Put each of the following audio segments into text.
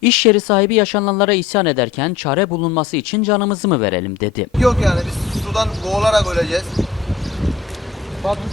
İş yeri sahibi yaşananlara isyan ederken çare bulunması için canımızı mı verelim dedi. Yok yani biz sudan boğularak öleceğiz.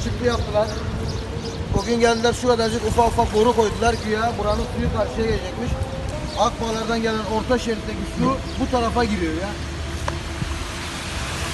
Çıktı yaptılar. Bugün geldiler şu kadarcık ufak ufak boru koydular güya buranın suyu karşıya gelecekmiş. Akbağlardan gelen orta şeritteki su bu tarafa giriyor ya.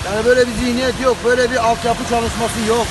Yani böyle bir zihniyet yok, böyle bir altyapı çalışması yok.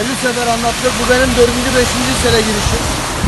50 sefer anlattık, bu benim 4. 5. sene girişim.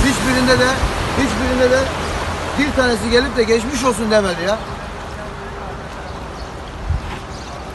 Hiçbirinde de, hiçbirinde de bir tanesi gelip de geçmiş olsun demedi ya.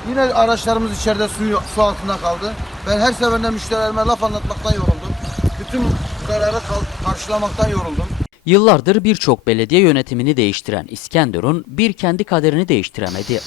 Yine araçlarımız içeride su, su altında kaldı. Ben her seferinde müşterilerime laf anlatmaktan yoruldum. Bütün zararı karşılamaktan yoruldum. Yıllardır birçok belediye yönetimini değiştiren İskenderun bir kendi kaderini değiştiremedi.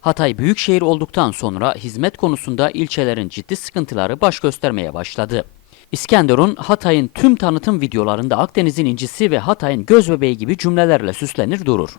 Hatay büyükşehir olduktan sonra hizmet konusunda ilçelerin ciddi sıkıntıları baş göstermeye başladı. İskenderun, Hatay'ın tüm tanıtım videolarında Akdeniz'in incisi ve Hatay'ın göz bebeği gibi cümlelerle süslenir durur.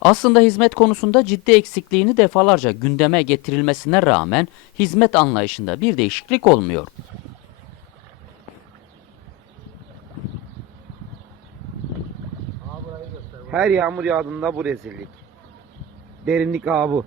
Aslında hizmet konusunda ciddi eksikliğini defalarca gündeme getirilmesine rağmen hizmet anlayışında bir değişiklik olmuyor. Her yağmur yağdığında bu rezillik. Derinlik bu.